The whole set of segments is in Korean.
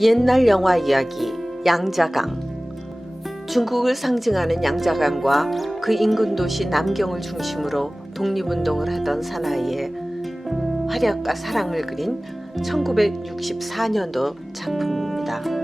옛날 영화 이야기 양자강 중국을 상징하는 양자강과 그 인근 도시 남경을 중심으로 독립운동을 하던 사나이의 활약과 사랑을 그린 1964년도 작품입니다.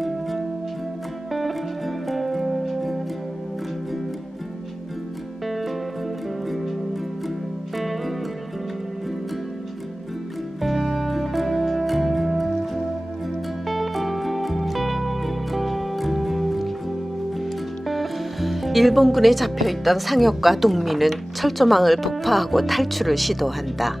일본군에 잡혀있던 상혁과 동민은 철조망을 폭파하고 탈출을 시도한다.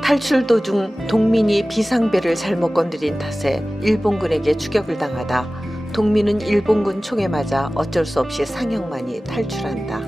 탈출 도중 동민이 비상배를 잘못 건드린 탓에 일본군에게 추격을 당하다 동민은 일본군 총에 맞아 어쩔 수 없이 상혁만이 탈출한다.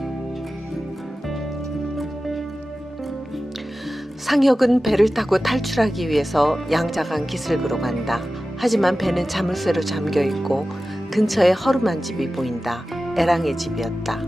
상혁은 배를 타고 탈출하기 위해서 양자강 기슭으로 간다. 하지만 배는 자물쇠로 잠겨 있고 근처에 허름한 집이 보인다. 에랑의 집이었다.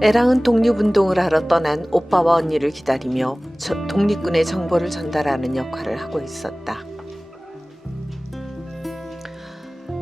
에랑은 독립운동을 하러 떠난 오빠와 언니를 기다리며 저- 독립군의 정보를 전달하는 역할을 하고 있었다.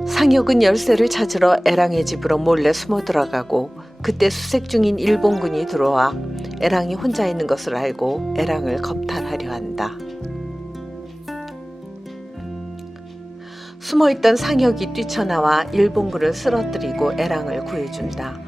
상혁은 열쇠를 찾으러 에랑의 집으로 몰래 숨어 들어가고 그때 수색 중인 일본군이 들어와 에랑이 혼자 있는 것을 알고 에랑을 겁탈하려 한다. 숨어있던 상혁이 뛰쳐나와 일본군을 쓰러뜨리고 에랑을 구해준다.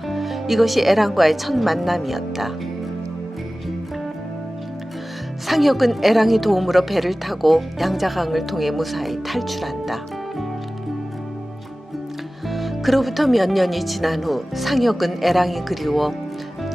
이것이 에랑과의 첫 만남이었다. 상혁은 에랑의 도움으로 배를 타고 양자강을 통해 무사히 탈출한다. 그로부터 몇 년이 지난 후 상혁은 에랑이 그리워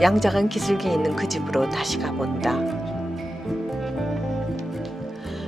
양자강 기슭에 있는 그 집으로 다시 가본다.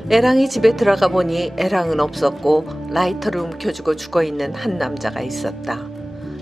에랑이 집에 들어가 보니 에랑은 없었고 라이터를 움켜쥐고 죽어 있는 한 남자가 있었다.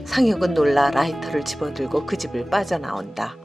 상혁은 놀라 라이터를 집어들고 그 집을 빠져나온다.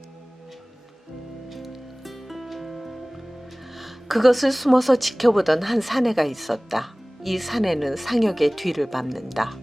그것을 숨어서 지켜보던 한 사내가 있었다. 이 사내는 상혁의 뒤를 밟는다.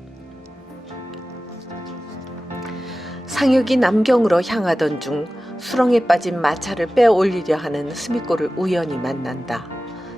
상혁이 남경으로 향하던 중 수렁에 빠진 마차를 빼어 올리려 하는 스미꼬를 우연히 만난다.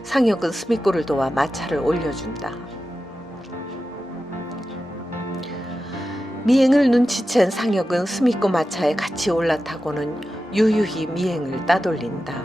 상혁은 스미꼬를 도와 마차를 올려준다. 미행을 눈치챈 상혁은 스미꼬 마차에 같이 올라타고는 유유히 미행을 따돌린다.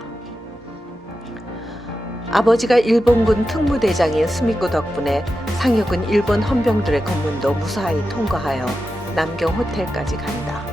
아버지가 일본군 특무대장인 스미꼬 덕분에 상혁은 일본 헌병들의 검문도 무사히 통과하여 남경 호텔까지 간다.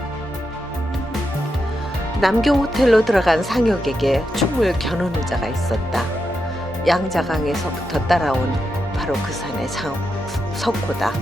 남경 호텔로 들어간 상혁에게 총을 겨누는 자가 있었다. 양자강에서부터 따라온 바로 그 산의 상, 석호다.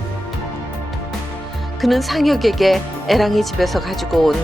그는 상혁에게 에랑이 집에서 가지고 온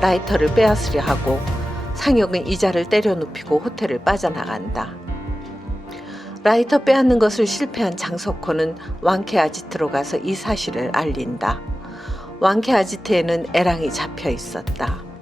라이터를 빼앗으려 하고 상혁은 이자를 때려 눕히고 호텔을 빠져나간다. 라이터 빼앗는 것을 실패한 장석호는 왕케 아지트로 가서 이 사실을 알린다. 왕케 아지트에는 에랑이 잡혀 있었다.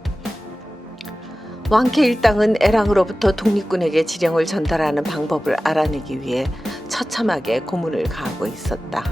왕케 일당은 에랑으로부터 독립군에게 지령을 전달하는 방법을 알아내기 위해 처참하게 고문을 가하고 있었다.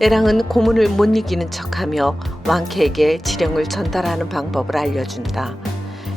에랑은 고문을 못 이기는 척하며 왕케에게 지령을 전달하는 방법을 알려준다.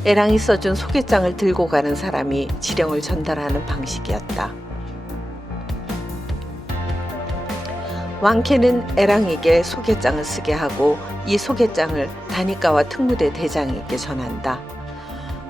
에랑이 써준 소개장을 들고 가는 사람이 지령을 전달하는 방식이었다. 왕케는 에랑에게 소개장을 쓰게 하고 이 소개장을 다니카와 특무대 대장에게 전한다.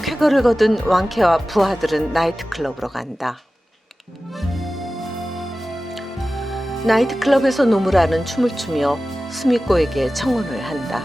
쾌거를 거둔 왕케와 부하들은 나이트클럽으로 간다. 나이트클럽에서 노무라는 춤을 추며 스미꼬에게 청혼을 한다.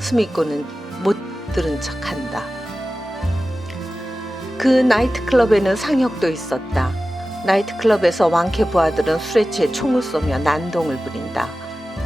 스미꼬는 못 들은 척한다. 그 나이트클럽에는 상혁도 있었다. 나이트클럽에서 왕케 부하들은 술에 취해 총을 쏘며 난동을 부린다.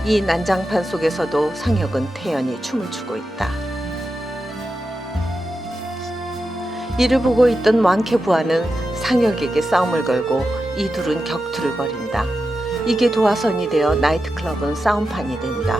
이 난장판 속에서도 상혁은 태연히 춤을 추고 있다. 이를 보고 있던 왕케 부하는 상혁에게 싸움을 걸고 이 둘은 격투를 벌인다. 이게 도화선이 되어 나이트클럽은 싸움판이 된다.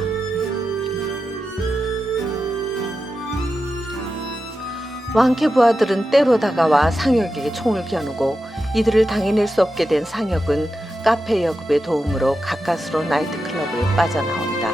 왕케 부하들은 때로 다가와 상혁에게 총을 겨누고 이들을 당해낼 수 없게 된 상혁은 카페 여급의 도움으로 가까스로 나이트클럽을 빠져나온다.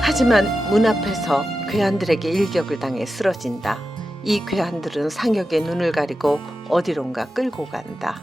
하지만 문 앞에서 괴한들에게 일격을 당해 쓰러진다. 이 괴한들은 상혁의 눈을 가리고 어디론가 끌고 간다.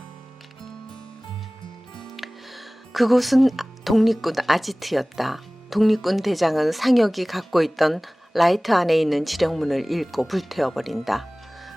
그곳은 독립군 아지트였다. 독립군 대장은 상혁이 갖고 있던 라이트 안에 있는 지령문을 읽고 불태워버린다.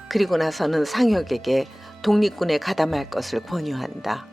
그리고 나서는 상혁에게 독립군에 가담할 것을 권유한다.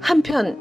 한편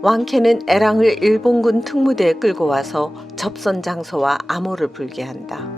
왕케는 에랑을 일본군 특무대에 끌고 와서 접선 장소와 암호를 불게 한다.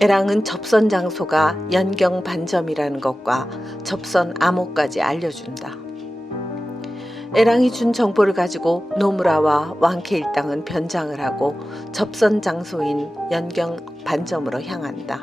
에랑은 접선 장소가 연경 반점이라는 것과 접선 암호까지 알려준다. 에랑이 준 정보를 가지고 노무라와 왕케 일당은 변장을 하고 접선 장소인 연경 반점으로 향한다.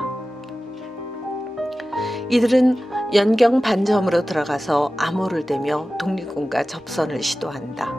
이들은 연경 반점으로 들어가서 암호를 대며 독립군과 접선을 시도한다.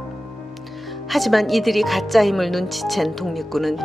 하지만 이들이 가짜임을 눈치챈 독립군은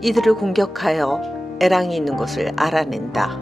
이들을 공격하여 에랑이 있는 곳을 알아낸다.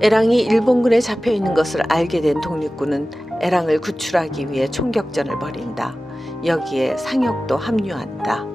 에랑이 일본군에 잡혀 있는 것을 알게 된 독립군은 에랑을 구출하기 위해 총격전을 벌인다. 여기에 상혁도 합류한다.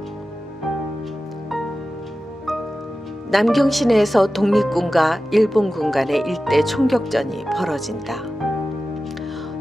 남경 시내에서 독립군과 일본군 간의 일대 총격전이 벌어진다.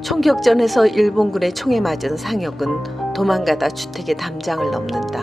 총격전에서 일본군의 총에 맞은 상혁은 도망가다 주택의 담장을 넘는다.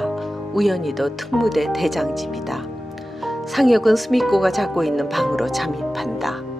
우연히도 특무대 대장 집이다. 상혁은 스미코가 잡고 있는 방으로 잠입한다.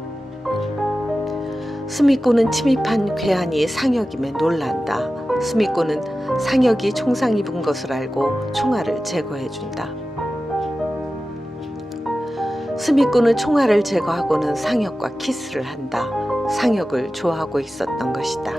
스미코는 침입한 괴한이 상혁임에 놀란다. 스미코는 상혁이 총상 입은 것을 알고 총알을 제거해준다. 스미코는 총알을 제거하고는 상혁과 키스를 한다. 상혁을 좋아하고 있었던 것이다.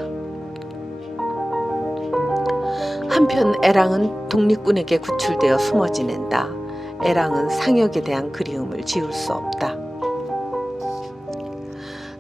한편 에랑은 독립군에게 구출되어 숨어 지낸다. 에랑은 상혁에 대한 그리움을 지울 수 없다.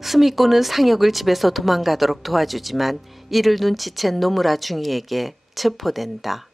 스미코는 상혁을 집에서 도망가도록 도와주지만 이를 눈치챈 노무라 중이에게 체포된다.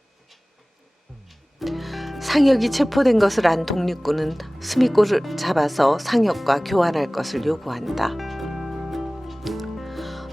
상혁이 체포된 것을 안 독립군은 스미코를 잡아서 상혁과 교환할 것을 요구한다.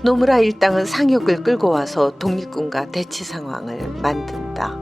노무라 일당은 상혁을 끌고 와서 독립군과 대치 상황을 만든다.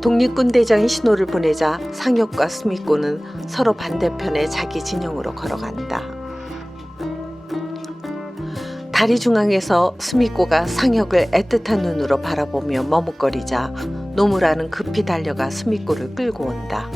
독립군 대장이 신호를 보내자 상혁과 스미코는 서로 반대편에 자기 진영으로 걸어간다. 다리 중앙에서 스미코가 상혁을 애틋한 눈으로 바라보며 머뭇거리자 노무라는 급히 달려가 스미코를 끌고 온다.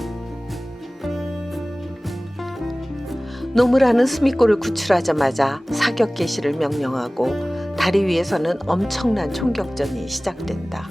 노무라는 스미코를 구출하자마자 사격 개시를 명령하고 다리 위에서는 엄청난 총격전이 시작된다.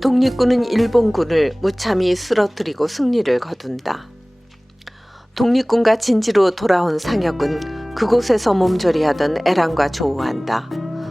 독립군은 일본군을 무참히 쓰러뜨리고 승리를 거둔다. 독립군과 진지로 돌아온 상혁은 그곳에서 몸조리하던 에란과 조우한다.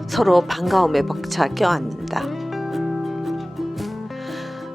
서로 반가움에 벅차 껴안는다.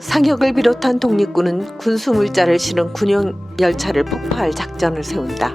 상혁을 비롯한 독립군은 군수 물자를 실은 군용 열차를 폭파할 작전을 세운다.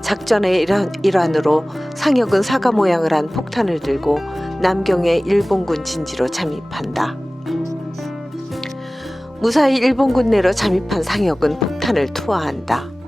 작전의 일환, 일환으로 상혁은 사과 모양을 한 폭탄을 들고 남경의 일본군 진지로 잠입한다. 무사히 일본군 내로 잠입한 상혁은 폭탄을 투하한다.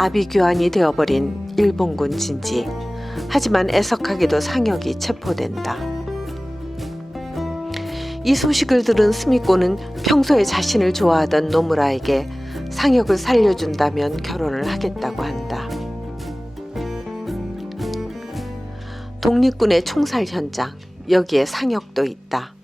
아비규환이 되어버린 일본군 진지. 하지만 애석하게도 상혁이 체포된다. 이 소식을 들은 스미코는 평소에 자신을 좋아하던 노무라에게 상혁을 살려준다면 결혼을 하겠다고 한다. 독립군의 총살 현장, 여기에 상혁도 있다.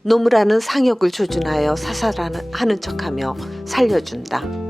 노무라는 상혁을 조준하여 사살하는 척하며 살려준다.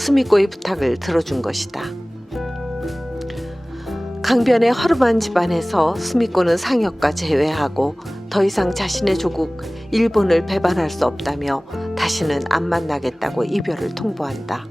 스미코의 부탁을 들어준 것이다. 강변의 허름한 집안에서 스미코는 상혁과 재회하고 더 이상 자신의 조국 일본을 배반할 수 없다며 다시는 안 만나겠다고 이별을 통보한다.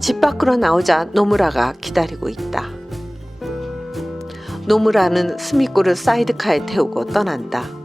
집 밖으로 나오자 노무라가 기다리고 있다. 노무라는 스미코를 사이드카에 태우고 떠난다.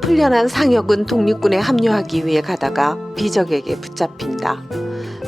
풀려난 상혁은 독립군에 합류하기 위해 가다가 비적에게 붙잡힌다.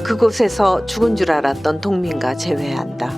그곳에서 죽은 줄 알았던 동민과 재회한다.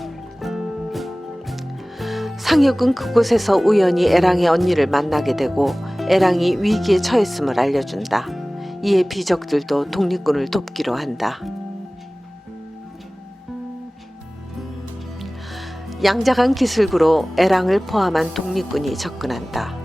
상혁은 그곳에서 우연히 에랑의 언니를 만나게 되고 애랑이 위기에 처했음을 알려준다. 이에 비적들도 독립군을 돕기로 한다. 양자강 기슭으로 애랑을 포함한 독립군이 접근한다.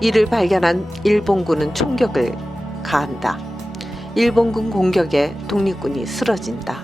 이를 발견한 일본군은 총격을 가한다. 일본군 공격에 독립군이 쓰러진다.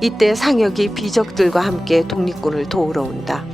이때 상혁이 비적들과 함께 독립군을 도우러 온다.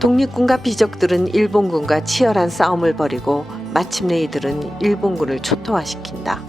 독립군과 비적들은 일본군과 치열한 싸움을 벌이고 마침내 이들은 일본군을 초토화시킨다.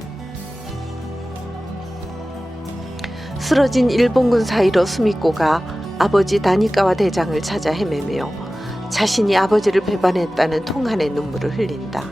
쓰러진 일본군 사이로 스미코가 아버지 다니카와 대장을 찾아 헤매며 자신이 아버지를 배반했다는 통한의 눈물을 흘린다.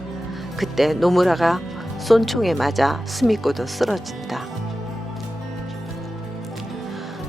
그때 노무라가 쏜 총에 맞아 스미코도 쓰러진다.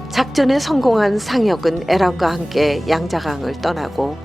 작전에 성공한 상혁은 에란과 함께 양자강을 떠나고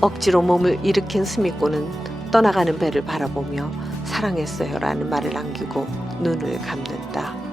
억지로 몸을 일으킨 스미코는 떠나가는 배를 바라보며 사랑했어요라는 말을 남기고 눈을 감는다.